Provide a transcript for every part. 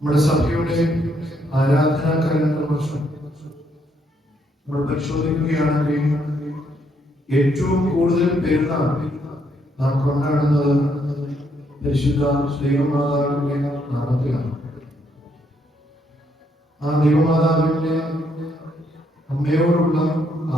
നമ്മുടെ സഭയുടെ ആരാധനാ കാലങ്ങളെ കുറിച്ച് നമ്മൾ പരിശോധിക്കുകയാണെങ്കിൽ ഏറ്റവും കൂടുതൽ പെരുന്നാൾ നാം കൊണ്ടാടുന്നത് പരിശുദ്ധ ദൈവമാതാവിന്റെ നാമത്തിലാണ്. ആ ദൈവമാതാവിന്റെ അമ്മയോടുള്ള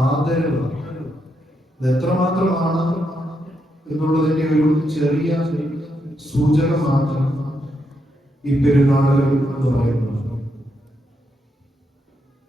ആദരവ് എത്രമാത്രമാണ് എന്നുള്ളതിന്റെ ഒരു ചെറിയ സൂചന മാത്രം ഈ പെരുന്നാളുകൾ എന്ന് പറയുന്നത്.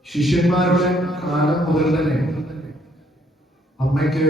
ശിഷ്യന്മാരുടെ കാലം മുതൽ തന്നെ അമ്മയ്ക്ക്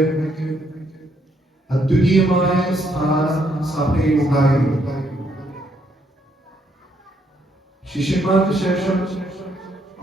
അദ്വിതീയമായ സ്ഥാനം സഭയിൽ ഉണ്ടായിരുന്നു. ശിഷ്യന്മാർക്ക് ശേഷം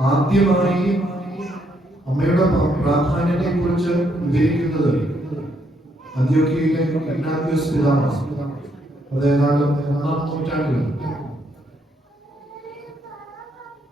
ആദ്യമായി അമ്മയുടെ പ്രാധാന്യത്തെ കുറിച്ച് വിവരിക്കുന്നത് അന്ത്യോക്കിയയിലെ ഇഗ്നാത്യോസ് പിതാവാണ്. അത് ഏതാണ്ട് നൂറ്റാണ്ടിൽ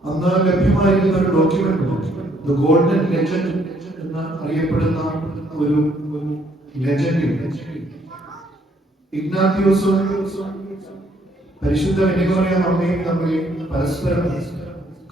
അന്ന് ലഭ്യമായിരുന്ന ഒരു ഡോക്യുമെന്റ് ദ ഗോൾഡൻ ലെജൻഡ് എന്ന് അറിയപ്പെടുന്ന ഒരു ഇഗ്നാത്യോസും പരിശുദ്ധ വെനികോറിയ അമ്മയും തമ്മിൽ പരസ്പരം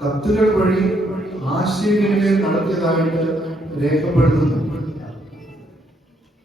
കത്തുകൾ വഴി ആശയവിനിമയം നടത്തിയതായിട്ട് രേഖപ്പെടുത്തുന്നു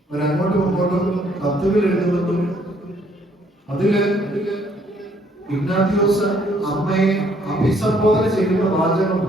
അവരങ്ങോട്ടും ഇങ്ങോട്ടും കത്തുകൾ എഴുതുന്നതും അതിൽ ഇഗ്നാത്യോസ് അമ്മയെ അഭിസംബോധന ചെയ്യുന്ന വാചകം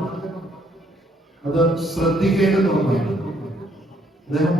അത് ശ്രദ്ധിക്കേണ്ടത് ഒന്നാണ്. അദ്ദേഹം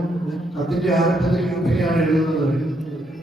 കത്തിന്റെ ആരംഭത്തിൽ ഇങ്ങനെയാണ് എഴുതുന്നത്.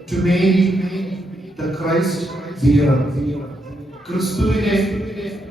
To Mary the Christ bearer ക്രിസ്തുവിനെ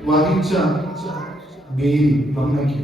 വഹിച്ച മേരി അമ്മയ്ക്ക്.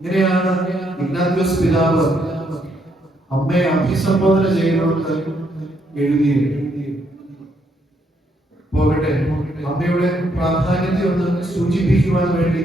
ഇങ്ങനെയാണ് ഇഗ്നാത്യോസ് പിതാവ് അമ്മയെ അഭിസംബോധന ചെയ്യുന്നത് എഴുതിയത്. പോകട്ടെ. അമ്മയുടെ പ്രാധാന്യത്തെ ഒന്ന് സൂചിപ്പിക്കുവാൻ വേണ്ടി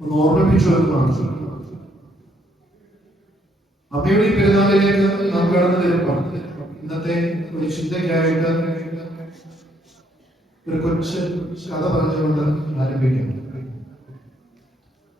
ഒന്ന് ഓർമ്മിപ്പിച്ചു എന്ന് പറഞ്ഞു അമ്മയുടെ ഈ പെരുന്നാളിലേക്ക് നാം കടന്നു വരുമ്പോൾ ഇന്നത്തെ ഒരു ചിന്തയ്ക്കായിട്ട് ഒരു കൊച്ചു കഥ പറഞ്ഞുകൊണ്ട് ആരംഭിക്കാം.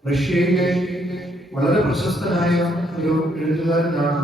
റഷ്യയിലെ വളരെ പ്രശസ്തനായ ഒരു എഴുത്തുകാരനാണ്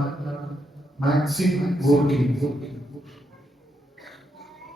മാക്സിം ഗോർക്കി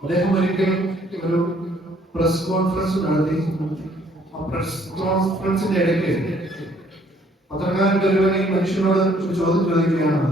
അദ്ദേഹം ഒരിക്കലും ഒരു പ്രസ് കോൺഫറൻസ് നടത്തി. ആ പ്രസ് കോൺഫറൻസിന്റെ ഇടയ്ക്ക് പത്രക്കാരന്റെ ഒരുവൻ ഈ മനുഷ്യനോട് ഒരു ചോദ്യം ചോദിക്കുകയാണ്.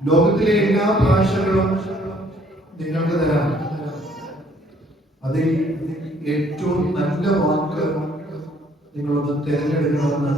ലോകത്തിലെ എല്ലാ ഭാഷകളും നിങ്ങൾക്ക് തരാം. അതിൽ ഏറ്റവും നല്ല വാക്ക് നിങ്ങളൊന്ന് തിരഞ്ഞെടുക്കണമെന്ന്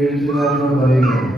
എഴുത്തുകാരനോട് പറയുകയാണ്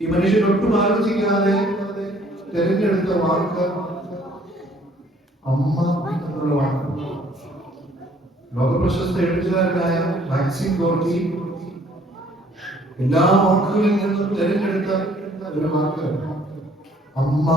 ഈ മനുഷ്യൻ ഒട്ടും ആലോചിക്കാതെ തിരഞ്ഞെടുത്ത വാക്ക് അമ്മ എന്നുള്ള വാക്ക്. ലോകപ്രശസ്ത എഴുത്തുകാരനായ മാക്സിം ഗോർജി എല്ലാ വാക്കുകളിൽ നിന്നും തിരഞ്ഞെടുത്ത ഒരു വാക്ക് അമ്മ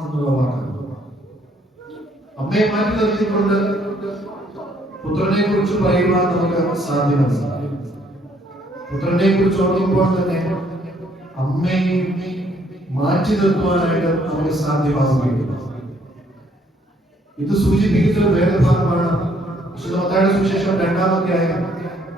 എന്നുള്ള വാക്ക്. അമ്മയെ മാറ്റി നിർത്തിക്കൊണ്ട് പുത്രനെ കുറിച്ച് പറയുവാൻ നമുക്ക് സാധ്യമല്ല. പുത്രനെ കുറിച്ച് ഓർക്കുമ്പോൾ തന്നെ അമ്മയെ മാറ്റി നിർത്തുവാനായിട്ട് നമുക്ക് സാധ്യമാകുകയും ഇത് സൂചിപ്പിക്കുന്ന വേദഭാഗമാണ് വിശുദ്ധമത്തായുടെ സുവിശേഷം രണ്ടാമത്തെ ആയ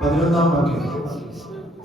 പതിനൊന്നാം വാക്യം.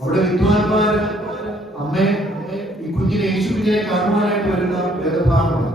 അവിടെ വിദ്വാൻമാര് അമ്മയെ ഈ കുഞ്ഞിനെ യേശുവിനെ കാണുവാനായിട്ട് വരുന്ന വേദഭാഗമാണ്.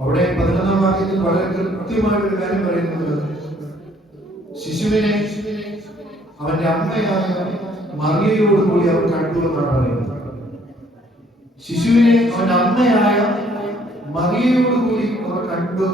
അവിടെ പതിനൊന്നാം വാക്യത്തിൽ വളരെ കൃത്യമായിട്ട് ഒരു കാര്യം പറയുന്നത് ശിശുവിനെ അവന്റെ അമ്മയായ മറിയയോടുകൂടി അവർ കണ്ടു എന്നാണ് പറയുന്നത്. ശിശുവിനെ അവന്റെ അമ്മയായ മറിയയോടുകൂടി അവർ കണ്ടു.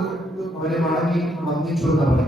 അവനെ മടങ്ങി വന്നിച്ചു എന്നാണ്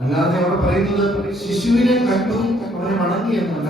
അല്ലാതെ അവിടെ പറയുന്നത് ശിശുവിനെ കണ്ടു അവരെ മടങ്ങി എന്നല്ല.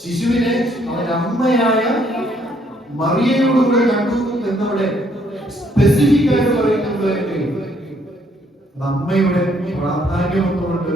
ശിശുവിനെ അവന്റെ അമ്മയായ മറിയയോടുകൂടി കണ്ടു എന്നവിടെ സ്പെസിഫിക് ആയിട്ട് പറയുന്നത് നമ്മയുടെ പ്രാധാന്യം എന്നുകൊണ്ട്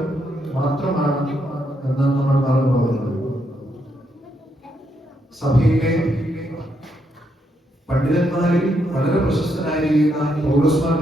മാത്രമാണ് എന്ന് നമ്മൾ മറന്നു പോകുന്നത് സഭയിലെ പണ്ഡിതന്മാരിൽ വളരെ പ്രശസ്തനായിരിക്കുന്ന പൗരസ്മാർ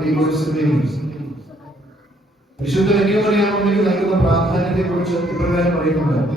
പരിശുദ്ധ കന്യാമറിയാമിന് നൽകുന്ന പ്രാധാന്യത്തെ കുറിച്ച് ഇപ്രകാരം പറയുന്നുണ്ട്.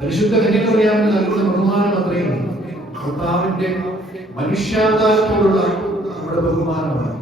പരിശുദ്ധ കന്യാമറിയാമെന്ന് നൽകുന്ന ബഹുമാനം അത്രയും കർത്താവിന്റെ മനുഷ്യാവതാരത്തോടുള്ള നമ്മുടെ ബഹുമാനമാണ്.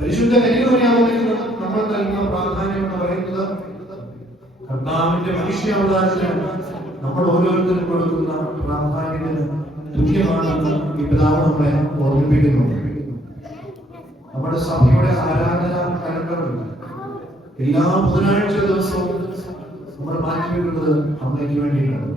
പരിശുദ്ധ കന്യാമറിയാമിന് നമ്മൾ നൽകുന്ന പ്രാധാന്യം എന്ന് പറയുന്നത് കർത്താവിന്റെ മനുഷ്യാവതാരത്തിന് നമ്മൾ ഓരോരുത്തരും കൊടുക്കുന്ന പ്രാധാന്യത്തിന് തുല്യമാണെന്ന് പിതാവ് നമ്മളെ ഓർമ്മിപ്പിക്കുന്നു. നമ്മുടെ സഭയുടെ ആരാധന കലണ്ടറിൽ എല്ലാ ബുധനാഴ്ച ദിവസവും നമ്മൾ മാറ്റിവെക്കുന്നത് അമ്മയ്ക്ക് വേണ്ടിയിട്ടാണ്.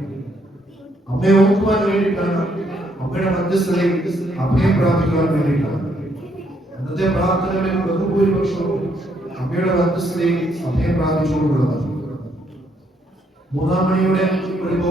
അമ്മയെ ഓർക്കുവാൻ വേണ്ടിയിട്ടാണ്. അമ്മയുടെ മധ്യസ്ഥതയിൽ അഭയം പ്രാപിക്കുവാൻ വേണ്ടിയിട്ടാണ്. അന്നത്തെ പ്രാർത്ഥനകളിൽ ബഹുഭൂരിപക്ഷവും അമ്മയുടെ മധ്യസ്ഥതയിൽ അഭയം പ്രാപിച്ചുകൊണ്ടുള്ളതാണ്. മൂന്നാം മണിയുടെ ഒരു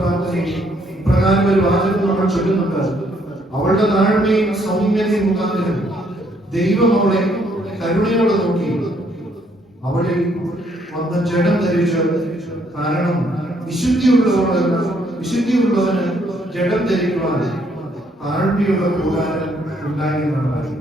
പ്രാർത്ഥനയിൽ ഇപ്രകാരം ഒരു വാചകം നമ്മൾ ചൊല്ലുന്നുണ്ട്. അവളുടെ താഴ്മയും സൗമ്യതയും മുഖാന്തരം ദൈവം അവളെ കരുണയോടെ നോക്കി. അവളിൽ വന്ന ജഡം ധരിച്ച് കാരണം വിശുദ്ധിയുള്ളവൾ വിശുദ്ധിയുള്ളവന് ജഡം ധരിക്കുവാൻ താഴ്മയുള്ള കൂടാരം ഉണ്ടായിരുന്നതാണ്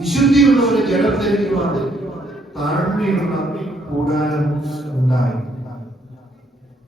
വിശുദ്ധിയുള്ളവന് ജഡം ധരിക്കുവാൻ താഴ്മയുള്ള കൂടാരം ഉണ്ടായി.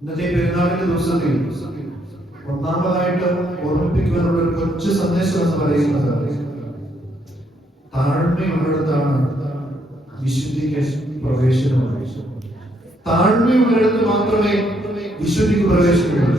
ഇന്നത്തെ പെരുന്നാളിന്റെ ദിവസത്തിൽ ഒന്നാമതായിട്ട് ഓർമ്മിപ്പിക്കുവാനുള്ള ഒരു കൊച്ചു സന്ദേശം എന്ന് പറയുന്നത് താഴ്മയുള്ളിടത്താണ് വിശുദ്ധിക്ക് പ്രവേശനം താഴ്മയുള്ളിടത്ത് മാത്രമേ വിശുദ്ധിക്ക് പ്രവേശനമുള്ളൂ.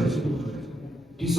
It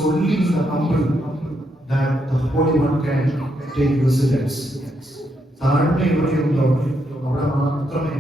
അവിടെ മാത്രമേ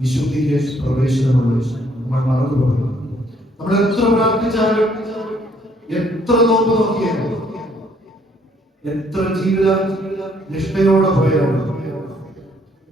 വിശുദ്ധിക്ക് പ്രവേശനമുള്ളൂ. നമ്മൾ മറന്നുപോകുന്നു നമ്മൾ എത്ര പ്രാർത്ഥിച്ചാലും എത്ര നോമ്പ് നോക്കിയാലും എത്ര ജീവിത നിഷ്ഠയോടെ പോയാലും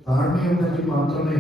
താഴ്മയുണ്ടെങ്കിൽ മാത്രമേ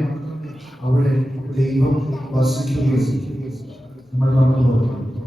അവിടെ ദൈവം വസിക്കുകയുള്ളൂ. നമ്മൾ മറന്നുപോകുന്നു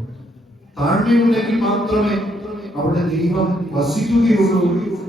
താഴ്മയുണ്ടെങ്കിൽ മാത്രമേ അവിടെ ദൈവം വസിക്കുകയുള്ളൂ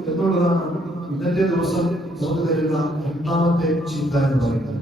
എന്നുള്ളതാണ് ഇന്നത്തെ ദിവസം നമുക്ക് തരുന്ന രണ്ടാമത്തെ ചിന്ത എന്ന് പറയുന്നത്.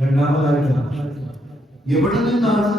രണ്ടാമതായിട്ട് എവിടെ നിന്നാണ്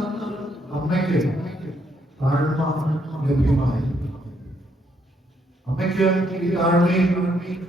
അമ്മയ്ക്ക് ലഭ്യമായത് അമ്മയ്ക്ക് ഈ താഴ്മയും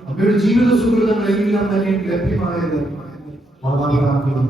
അമ്മയുടെ ജീവിത സുഹൃത്തുക്കളെല്ലാം തന്നെ ലഭ്യമായത് മാതാപിതാക്കളിൽ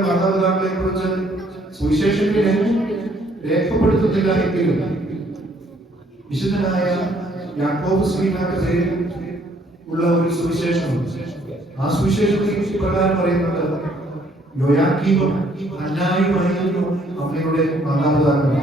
മാതാപിതാക്കളെ കുറിച്ച് സുവിശേഷത്തിൽ രേഖപ്പെടുത്തുന്നില്ല എങ്കിലും വിശുദ്ധനായ യാക്കോബ് ശ്രീനാഥ് ഉള്ള ഒരു സുവിശേഷം ആ സുവിശേഷത്തിൽ പ്രകാരം പറയുന്നത് യോയാക്കീമും അന്നായുമായിരുന്നു അമ്മയുടെ മാതാപിതാക്കൾ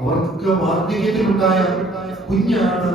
അവർക്ക് വാർദ്ധക്യത്തിലുണ്ടായ കുഞ്ഞാണ്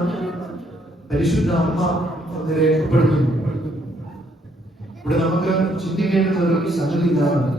പരിശുദ്ധ അമ്മ എന്ന് രേഖപ്പെടുത്തുന്നു ഇവിടെ നമുക്ക് ചിന്തിക്കേണ്ടത് ഒരു സംഗതി ഇതാണ്.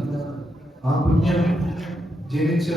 ആ കുഞ്ഞ് ജനിച്ച്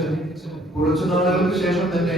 കുറച്ചു നാളുകൾക്ക് ശേഷം തന്നെ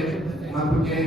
ആ കുഞ്ഞെ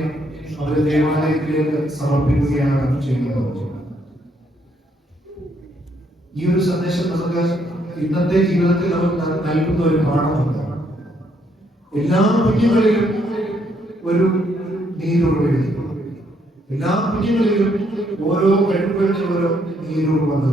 അവർ ദേവാലയത്തിലേക്ക് സമർപ്പിക്കുകയാണ് ചെയ്യുന്നത്. ഈ ഒരു സന്ദേശം നമുക്ക് ഇന്നത്തെ ജീവിതത്തിൽ ന- നൽകുന്ന ഒരു പാഠമുണ്ട്. എല്ലാ കുഞ്ഞുങ്ങളിലും ഒരു നീരുറവില്ല എല്ലാ കുഞ്ഞുങ്ങളിലും ഓരോ കഴിവുകളിൽ ഓരോ നീരുറവുണ്ട്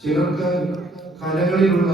ചിലർക്ക് കലകളിലുള്ള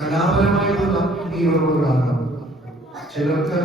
കലാപരമായിട്ടുള്ള നീരുറവുകളാകാം ചിലർക്ക്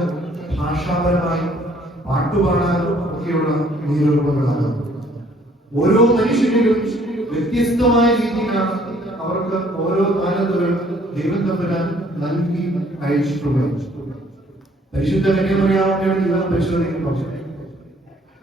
ഭാഷാപരമായി പാട്ടുപാടാനും ഒക്കെയുള്ള നീരുറവുകളാകാം ഓരോ മനുഷ്യരിലും വ്യത്യസ്തമായ രീതിയിലാണ് അവർക്ക് ഓരോ താലന്തുകൾ ദൈവം തമ്പുരാൻ നൽകി അയച്ചിട്ടുള്ളത്. പരിശുദ്ധ ജീവിതം പരിശോധിക്കുമ്പോൾ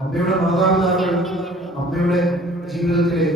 അമ്മയുടെ മാതാപിതാക്കൾ അമ്മയുടെ ജീവിതത്തിലെ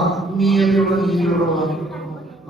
ആത്മീയതയുടെ കീഴിലുള്ള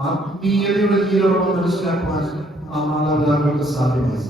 ആത്മീയതയുടെ കീഴിലുള്ള മനസ്സിലാക്കുവാൻ ആ മാതാപിതാക്കൾക്ക് സാധ്യമായി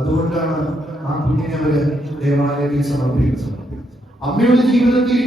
അതുകൊണ്ടാണ് ആ കുഞ്ഞിനെ അവർ ദേവാലയത്തിൽ സമർപ്പിക്കുന്നത്. അമ്മയുടെ ജീവിതത്തിൽ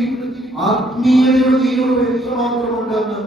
ആത്മീയതയുടെ നീരുറവ് എത്രമാത്രമുണ്ടെന്ന്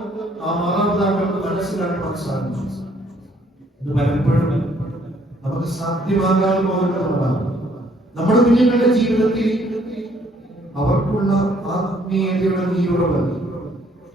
ആ മാതാപിതാക്കൾക്ക് മനസ്സിലാക്കാൻ സാധിച്ചു ഇത് പലപ്പോഴും നമുക്ക് സാധ്യമാകാതെ പോകുന്നതാണ് നമ്മുടെ കുഞ്ഞുങ്ങളുടെ ജീവിതത്തിൽ അവർക്കുള്ള ആത്മീയതയുടെ നീയുറവ്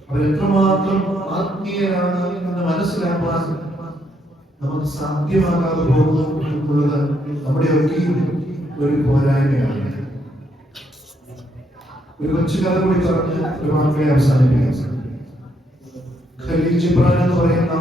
അവരെത്രമാത്രം ആത്മീയരാണ് എന്ന് മനസ്സിലാക്കാൻ നമുക്ക് സാധ്യമാകാതെ പോകുന്നു എന്നുള്ളത് നമ്മുടെ ഒക്കെയും ഒരു പോരായ്മയാണ്. ഒരു കൊച്ചു കൂടി പറഞ്ഞ് ഒരു വാക്കുകളെ അവസാനിപ്പിക്കാം. ഖലീൽ ജിബ്രാൻ എന്ന് പറയുന്ന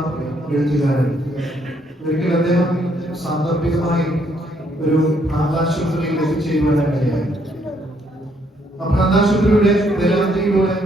സാന്ദർഭികമായി ഒരു പ്രാന്താശുപത്രിയിൽ എത്തിച്ചേരുവാനിടയായി ആ പ്രാന്താശുപത്രിയുടെ വേലാന്തിയിലൂടെ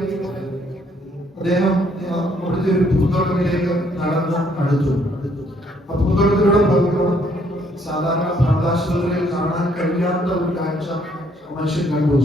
അദ്ദേഹം അവിടുത്തെ ഒരു പൂന്തോട്ടത്തിലേക്ക് നടന്ന് അടുത്തു. ആ പൂന്തോട്ടത്തിലൂടെ പോകുമ്പോൾ സാധാരണ പ്രാന്താശുപത്രിയിൽ കാണാൻ കഴിയാത്ത ഒരു കാഴ്ച മനുഷ്യൻ കണ്ടു.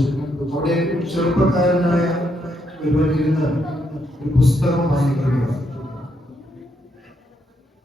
അവിടെ ചെറുപ്പക്കാരനായ ഒരുവൻ ഇരുന്ന് ഒരു പുസ്തകം വായിക്കുകയാണ്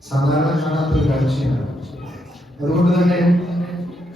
സാധാരണ കാണാത്ത ഒരു കാഴ്ചയാണ്. അതുകൊണ്ട് തന്നെ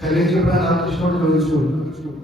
ഖലീൽ ജിബ്രാൻ ആ മനുഷ്യനോട് ചോദിച്ചു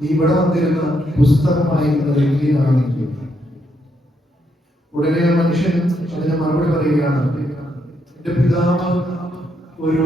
നീ ഇവിടെ വന്നിരുന്ന പുസ്തകം വായിക്കുന്നത് എങ്ങനെയാണ് ഉടനെ മനുഷ്യൻ അതിന് മറുപടി പറയുകയാണ് എന്റെ പിതാവ് ഒരു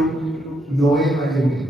ലോയറായിരുന്നു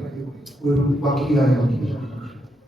ഒരു വക്കീലായിരുന്നു.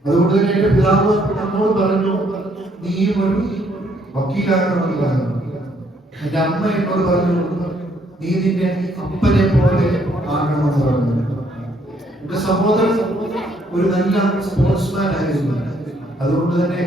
അതുകൊണ്ട് തന്നെ എന്റെ പിതാവ് നമ്മോട് പറഞ്ഞു നീയും ഒരു വക്കീലാകണമെന്ന് പറഞ്ഞു എന്റെ അമ്മ എന്നോട് പറഞ്ഞു നീ നിന്റെ അപ്പനെ പോലെ ആകണമെന്ന് പറഞ്ഞു. എന്റെ സഹോദരൻ ഒരു നല്ല സ്പോർട്സ്മാൻ ആയിരുന്നു. അതുകൊണ്ട് തന്നെ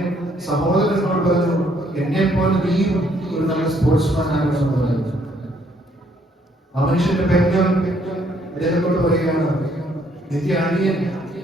സഹോദരനോട് പറഞ്ഞു എന്നെ പോലെ നീയും ഒരു നല്ല സ്പോർട്സ്മാൻ ആകണമെന്ന് പറഞ്ഞു. ആ മനുഷ്യന്റെ പെങ്ങൾ അദ്ദേഹത്തോട് പറയുകയാണ് നിന്റെ അണിയൻ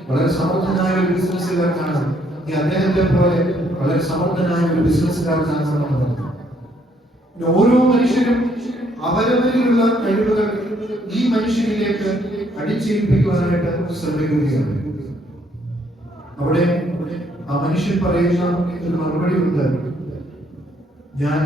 വളരെ സമർത്ഥനായ ഒരു ബിസിനസ്സുകാരനാണ് നീ അദ്ദേഹത്തെ പോലെ വളരെ സമർത്ഥനായ ഒരു ബിസിനസ്സുകാരനാണെന്ന് പറഞ്ഞു പിന്നെ ഓരോ മനുഷ്യരും അവരവരിലുള്ള കഴിവുകൾ ഈ മനുഷ്യനിലേക്ക് അടിച്ചേൽപ്പിക്കുവാനായിട്ട് ശ്രമിക്കുകയാണ്. അവിടെ ആ മനുഷ്യൻ പറയുന്ന ഒരു മറുപടി ഉണ്ട്. ഞാൻ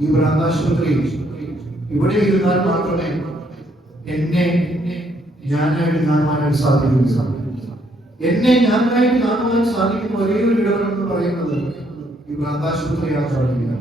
ഈ ഭ്രാന്താശുപത്രിയിൽ ഇവിടെ ഇരുന്നാൽ മാത്രമേ എന്നെ ഞാനായിട്ട് കാണുവാനായിട്ട് സാധിക്കുകയുള്ളൂ എന്നെ ഞാൻ ഞാനായിട്ട് കാണുവാൻ സാധിക്കുന്ന ഒരേ ഒരു ഇടം എന്ന് പറയുന്നത് ഈ ഭ്രാന്താശുപത്രി യാത്രയാണ്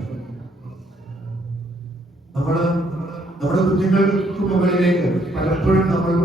നമ്മുടെ കുഞ്ഞുങ്ങൾക്ക് മുകളിലേക്ക് പലപ്പോഴും നമ്മൾ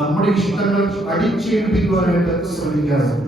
നമ്മുടെ ഇഷ്ടങ്ങൾ അടിച്ചേൽപ്പിക്കുവാനായിട്ട് ശ്രമിക്കാറുണ്ട്.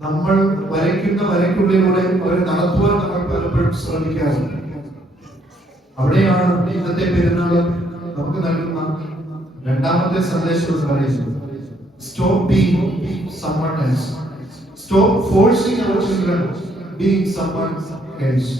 നമ്മൾ വരയ്ക്കുന്ന വരയ്ക്കുള്ളിലൂടെ അവരെ നടത്തുവാൻ നമ്മൾ പലപ്പോഴും ശ്രമിക്കാറുണ്ട്. അവിടെയാണ് ഇന്നത്തെ പെരുന്നാൾ നമുക്ക് നൽകുന്ന രണ്ടാമത്തെ സന്ദേശം പറയുന്നത് stop being someone else stop forcing our children being someone else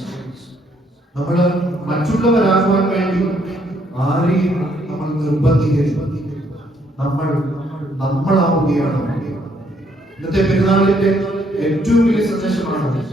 നമ്മൾ മറ്റുള്ളവരാകുവാൻ വേണ്ടി ആരെയും നമ്മൾ നിർബന്ധിക്കരുത്. നമ്മൾ നമ്മളാവുകയാണ്. ഇന്നത്തെ പെരുന്നാളിന്റെ ഏറ്റവും വലിയ സന്ദേശമാണ്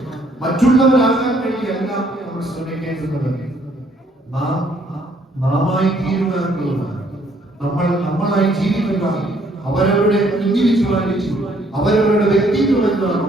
മറ്റുള്ളവരാകാൻ വേണ്ടിയല്ല നമ്മൾ ശ്രമിക്കേണ്ടത്. നാം നാമായി തീരുക എന്നുള്ളതാണ്. നമ്മൾ നമ്മളായി ജീവിക്കുക അവരവരുടെ ഇൻഡിവിജ്വാലിറ്റി അവരവരുടെ വ്യക്തിത്വം എന്താണോ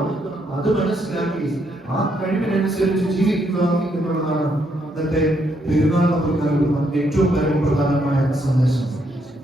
അത് മനസ്സിലാക്കി ആ കഴിവിനനുസരിച്ച് ജീവിക്കുക എന്നുള്ളതാണ് ഇന്നത്തെ പെരുന്നാൾ നമുക്ക് ഏറ്റവും കാര്യം പ്രധാനമായ സന്ദേശം.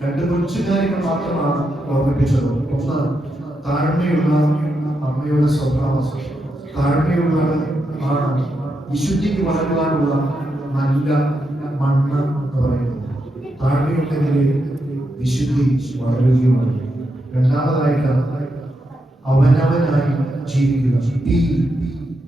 രണ്ട് കൊച്ചു കാര്യങ്ങൾ മാത്രമാണ് ഓർമ്മിപ്പിച്ചത്. ഒന്ന് താഴ്മയുള്ള അമ്മയുടെ സ്വഭാവം. താഴ്മയുള്ള ആണ് വിശുദ്ധിക്ക് വളരുവാനുള്ള നല്ല മണ്ണ് എന്ന് പറയുന്നത്. താഴ്മയുണ്ടെങ്കിൽ വിശുദ്ധി വളരുകയുമാണ്. രണ്ടാമതായിട്ട് അവനവനായി ജീവിക്കുക.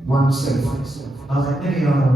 വൺ സെൽഫ് അതെങ്ങനെയാണോ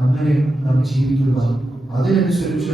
അങ്ങനെ നാം ജീവിക്കുക. അതിനനുസരിച്ച്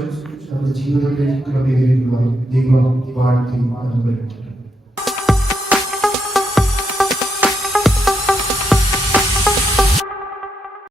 നമ്മുടെ ജീവിതത്തെ ക്രമീകരിക്കുക ദൈവം വാഴ്ത്തി അനുഗ്രഹിക്കും.